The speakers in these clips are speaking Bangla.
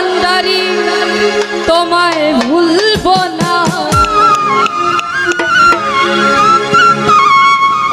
ভান্ডারি, তোমায় ভুলবো না।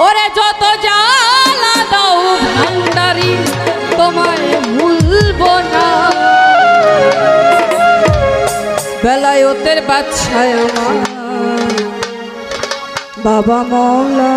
ওরে যত জ্বালা দাও ভান্ডারি, তোমায় ভুলবো না। বেলায়তের বাচ্চায় আমার। বাবা মৌলা।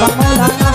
帮帮她。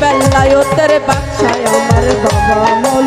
বেলায়তের বাক্সায় আমার বাবা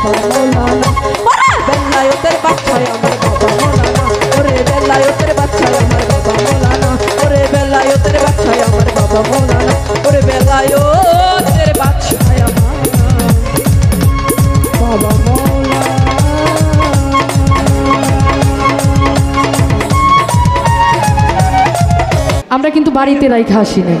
বাড়িতে রাইখা হাসি নেই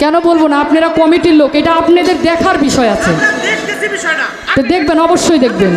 কেন বলব না? আপনারা কমিটির লোক, এটা আপনাদের দেখার বিষয় আছে। তো দেখবেন, অবশ্যই দেখবেন।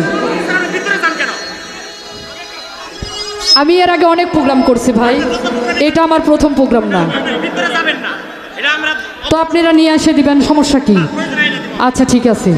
আমি এর আগে অনেক প্রোগ্রাম করছি ভাই। এটা আমার প্রথম প্রোগ্রাম না। তো আপনারা নিয়ে এসে দিবেন, সমস্যা কি? আচ্ছা ঠিক আছে।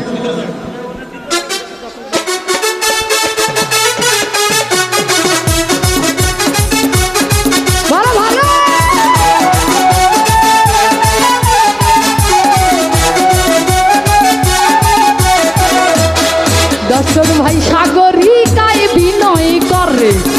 Sunday.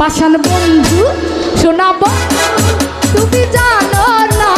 পাশান বন্ধু শোনাব তুমি জানো না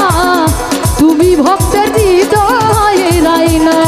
তুমি ভক্তের হৃদয় রায় না।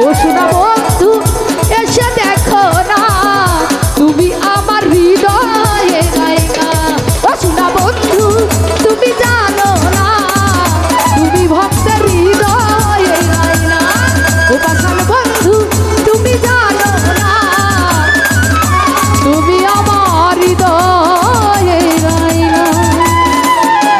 ও শোনাবো